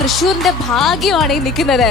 തൃശ്ശൂരിന്റെ ഭാഗ്യമാണ് ഈ നിൽക്കുന്നത്.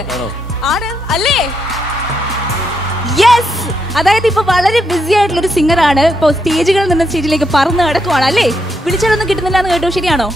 ആണ്? അല്ലേ? യെസ് അതായത് ഇപ്പൊ വളരെ ബിസി ആയിട്ടുള്ള ഒരു സിംഗർ ആണ്. ഇപ്പൊ സ്റ്റേജുകളിൽ നിന്ന് സ്റ്റേജിലേക്ക് പറന്ന് കിടക്കുവാണ് അല്ലേ? വിളിച്ചാലൊന്നും കിട്ടുന്നില്ല എന്ന് കേട്ടോ ശരിയാണോ?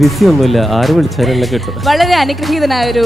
ബിസി ഒന്നുമില്ല. ആര് വിളിച്ചാലും കിട്ടും. വളരെ അനുഗ്രഹീതനായ ഒരു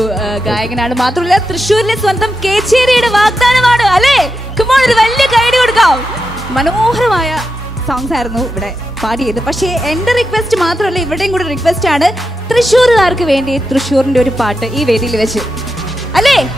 ഗായകനാണ്. മാത്രമല്ല തൃശ്ശൂരിലെ സ്വന്തം കേച്ചേരിയുടെ വാഗ്ദാനമാണ്. അല്ലേ? കുമോൺ ഒരു വലിയ കൈഡി കൊടുക്കാം. മനോഹരമായ സോങ്സ് ആയിരുന്നു ഇവിടെ. പാടിയത്. പക്ഷേ എന്റെ റിക്വസ്റ്റ് മാത്രമല്ല ഇവിടെയും കൂടെ റിക്വസ്റ്റ് ആണ്. തൃശ്ശൂരുകാർക്ക് വേണ്ടി തൃശ്ശൂരിന്റെ ഒരു പാട്ട് ഈ വേദിയിൽ വെച്ച്. അല്ലേ?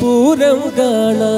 പൂരം കാണാ.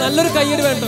നല്ലൊരു കയ്യടി വേണ്ടോ?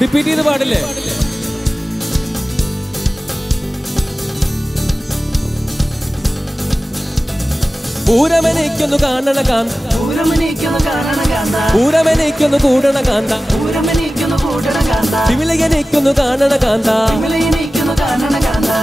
റിപ്പീറ്റ് ചെയ്ത് പാടില്ലേ? പൂരമനയ്ക്കൊന്ന് കാണണ കാന്ത. പൂരമനയ്ക്കൊന്ന് കൂടണ കാന്ത. തിമിളയനിക്കൊന്ന് കാണണ കാന്ത.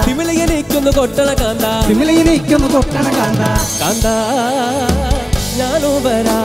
തിമിളയനിക്കൊന്ന് കൊട്ടണ കാന്ത. വിളയിനിക്കുന്നു കൊട്ടണ കാന്ത. കാന്ത ഞാനോ വരാ.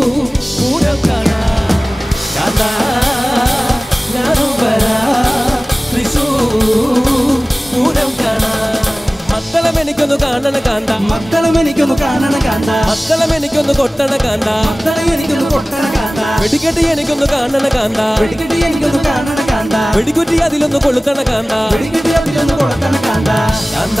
എനിക്കൊന്ന് കാണണ കാന്ത. മക്കളും എനിക്കൊന്ന് കാണണ കാന്ത. മക്കളും എനിക്കൊന്ന് കൊട്ടണ കാന്ത. മക്കളും എനിക്കൊന്ന് കൊട്ടണ കാന്ത. വെടിക്കെട്ടി എനിക്കൊന്ന് കാണണ കാന്ത. വെടിക്കെട്ടി എനിക്കൊന്ന് കാണണ കാന്ത. വെടിക്കുറ്റി അതിലൊന്ന് കൊളുത്തണ കാന്ത. വെടിക്കെട്ടി അതിലൊന്ന് കൊളുത്തണ കാന്ത. കാന്ത.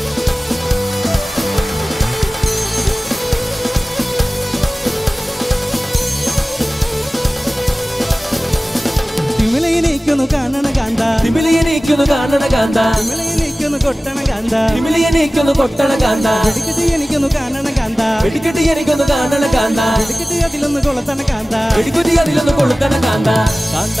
നീക്കുന്നു കാണണ കാന്ത. തിമിലിയെ നീക്കുന്നു കാണണ കാന്ത. തിമിലിയെ നീക്കുന്നു കൊട്ടണ കാന്ത. തിമിലിയെ നീക്കുന്നു കൊട്ടണ കാന്ത. വെടിക്കെട്ടി എനിക്കൊന്ന് കാണണ കാന്ത. വെടിക്കെട്ടി എനിക്കൊന്ന് കാണണ കാന്ത. വെടിക്കെട്ടി അതിലൊന്ന് കൊളുത്തണ കാന്ത. വെടിക്കുറ്റി അതിലൊന്ന് കൊളുത്തണ കാന്ത. കാന്ത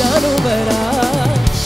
ഞാനും തൃശൂ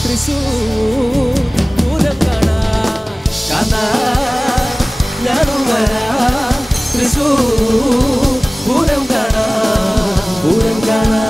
തൃശൂർ പൂരം കാണാ കാന്ത ഞാനുവരാ തൃശൂ തൃശൂർ പൂരം കാണാ പൂരം കാണാ.